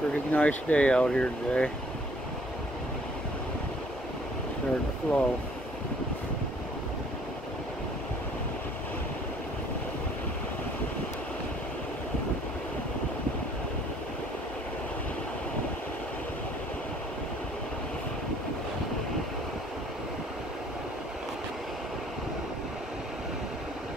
Pretty nice day out here today. Starting to flow.